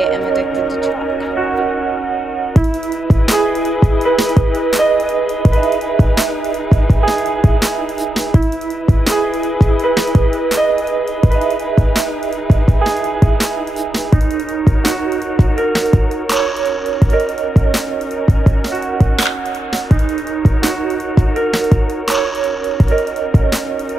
I am addicted to chalk.